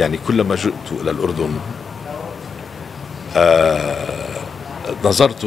يعني كلما جئت إلى الأردن آه نظرت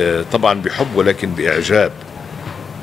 آه، طبعا بحب ولكن بإعجاب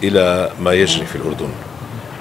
إلى ما يجري في الأردن.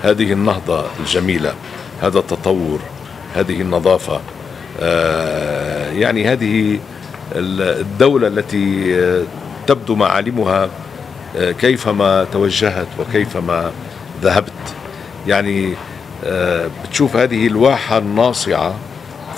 هذه النهضة الجميلة هذا التطور هذه النظافة آه، يعني هذه ال- الدولة التي تبدو معالمها كيفما توجهت وكيفما ذهبت. يعني بتشوف هذه الواحة الناصعة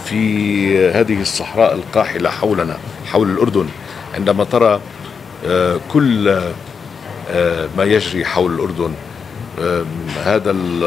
في هذه الصحراء القاحلة حولنا حول الأردن عندما ترى آه، كل آه، ما يجري حول الأردن آم، هذا ال-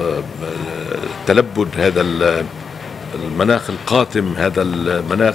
آه، التلبد هذا ال- المناخ القاتم هذا المناخ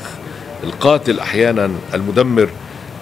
القاتل أحيانا المدمر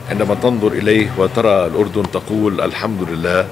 عندما تنظر إليه وترى الأردن تقول الحمد لله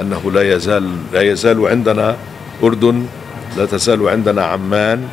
أنه لا يزال لا يزال عندنا أردن لا تزال عندنا عمان.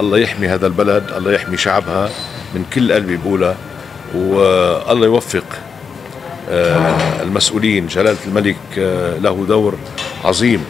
الله يحمي هذا البلد الله يحمي شعبها من كل قلبي بقولها والله يوفق آه، المسؤولين. جلالة الملك آه، له دور عظيم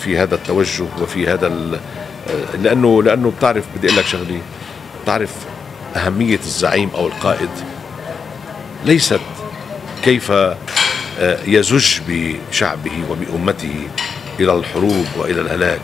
في هذا التوجه وفي هذا آه، لأنه لأنه بتعرف بدي أقول لك شغلة بتعرف أهمية الزعيم أو القائد ليست كيف يزج بشعبه وبأمته. إلى الحروب وإلى الهلاك.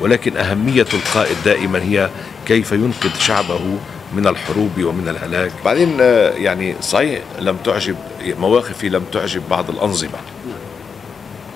ولكن أهمية القائد دائما هي كيف ينقذ شعبه من الحروب ومن الهلاك. بعدين آه، يعني صحيح لم تعجب مواقفي لم تعجب بعض الأنظمة.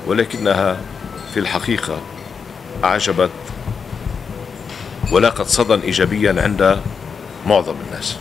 ولكنها في الحقيقة أعجبت ولاقت صدى إيجابيا عند معظم الناس.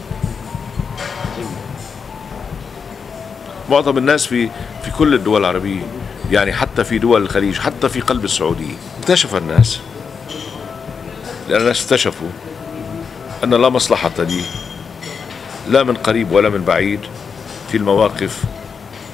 معظم الناس في في كل الدول العربية. يعني حتى في دول الخليج حتى في قلب السعودية اكتشف الناس. لأن الناس اكتشفوا أن لا مصلحة لي لا من قريب ولا من بعيد في المواقف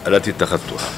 التي اتخذتها.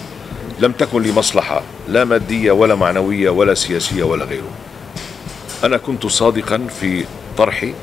لم تكن لي مصلحة لا مادية ولا معنوية ولا سياسية ولا غيره. أنا كنت صادقا في طرحي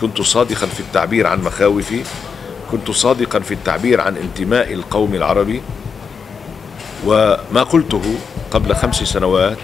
كنت صادقا في التعبير عن مخاوفي كنت صادقا في التعبير عن انتماء القوم العربي. وما قلته قبل خمس سنوات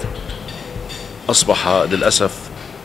أصبح للأسف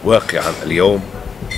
واقعا اليوم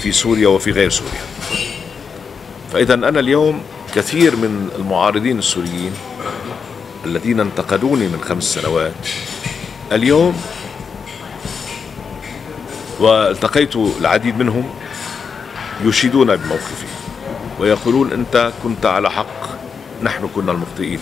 في سوريا وفي غير سوريا. فإذا أنا اليوم كثير من المعارضين السوريين الذين انتقدوني من خمس سنوات اليوم والتقيت العديد منهم يشيدون بموقفي ويقولون أنت كنت على حق نحن كنا المخطئين.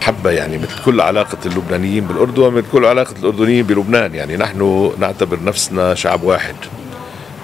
حبة يعني كل علاقة اللبنانيين بالأردن ومثل كل علاقة الأردنيين بلبنان. يعني نحن نعتبر نفسنا شعب واحد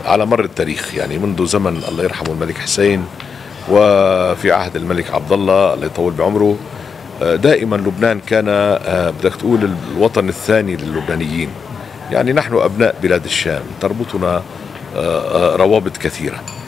على مر التاريخ. يعني منذ زمن الله يرحمه الملك حسين وفي عهد الملك عبد الله الله يطول بعمره آه، دائما لبنان كان آه، بدك تقول الوطن الثاني للبنانيين يعني نحن أبناء بلاد الشام تربطنا آه، روابط كثيرة. آه،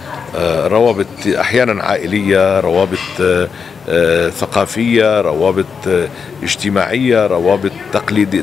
روابط أحيانا عائلية روابط آه، آه، ثقافية روابط آه، اجتماعية روابط تقليد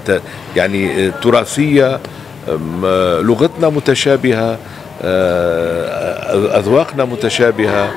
يعني آه، آه، لغتنا متشابهة آه، أذواقنا متشابهة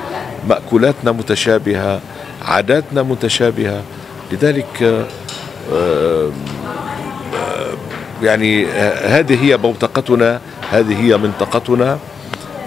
مأكولاتنا متشابهة عاداتنا متشابهة. لذلك آه، آه، يعني آه، هذه هي بوتقتنا هذه هي منطقتنا.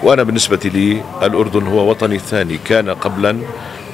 وأنا بالنسبة لي الأردن هو وطني الثاني كان قبلا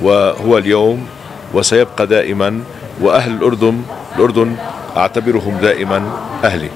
وهو اليوم وسيبقى دائما وأهل الأردن الأردن أعتبرهم دائما أهلي.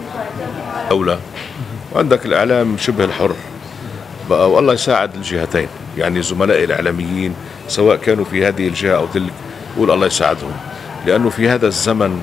دولة وعندك الإعلام شبه الحر. بقى والله يساعد الجهتين يعني زملائي الإعلاميين سواء كانوا في هذه الجهة أو تلك قول الله يساعدهم. لأنه في هذا الزمن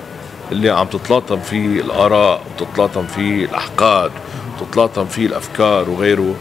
اللي عم تتلاطم فيه الآراء وتتلاطم فيه الأحقاد وتتلاطم فيه الأفكار وغيره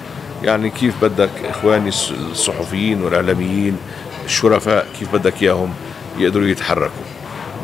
يعني كيف بدك إخواني الصحفيين والإعلاميين الشرفاء كيف بدك إياهم يقدروا يتحركوا؟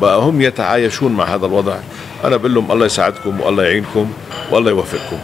بقى هم يتعايشون مع هذا الوضع. أنا بقول لهم الله يساعدكم والله يعينكم والله يوفقكم.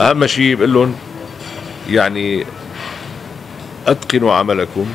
أهم شيء بقول لهم يعني أتقنوا عملكم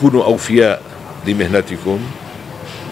كونوا أوفياء لمهنتكم.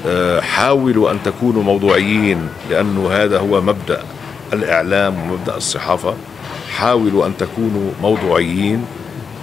آه، حاولوا أن تكونوا موضوعيين لأنه هذا هو مبدأ الإعلام ومبدأ الصحافة. حاولوا أن تكونوا موضوعيين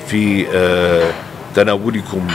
في آه، تناولكم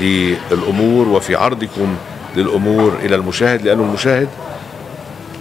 للأمور وفي عرضكم للأمور إلى المشاهد لأن المشاهد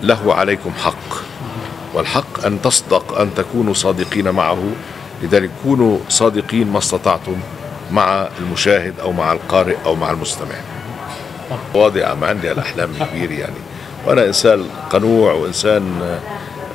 له عليكم حق. والحق أن تصدق أن تكونوا صادقين معه. لذلك كونوا صادقين ما استطعتم مع المشاهد أو مع القارئ أو مع المستمع. واضع ما عندي الأحلام الكبيرة يعني. وأنا إنسان قنوع وإنسان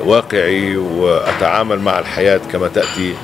واقعي وأتعامل مع الحياة كما تأتي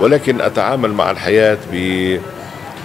ولكن أتعامل مع الحياة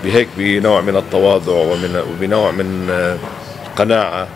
بهيك بنوع من التواضع ومن وبنوع من القناعة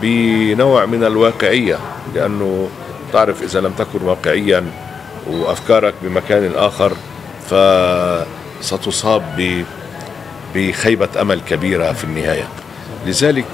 وبنوع من الواقعية لأنه تعرف إذا لم تكن واقعيا وأفكارك بمكان آخر فستصاب بخيبة أمل كبيرة في النهاية. لذلك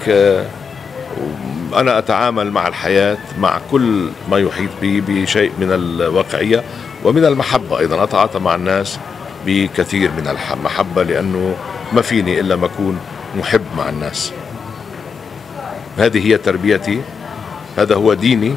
أنا أتعامل مع الحياة مع كل ما يحيط بي بشيء من الواقعية ومن المحبة أيضا. أتعاطى مع الناس بكثير من المحبة لأنه ما فيني إلا ما أكون محب مع الناس. هذه هي تربيتي هذا هو ديني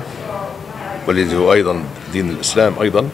والذي هو أيضا دين الإسلام أيضا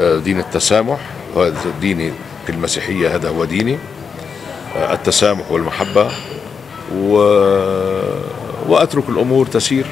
دين التسامح. وهذا ديني في المسيحية هذا هو ديني. التسامح والمحبة. و... وأترك الأمور تسير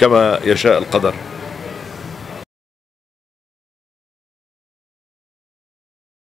كما يشاء القدر.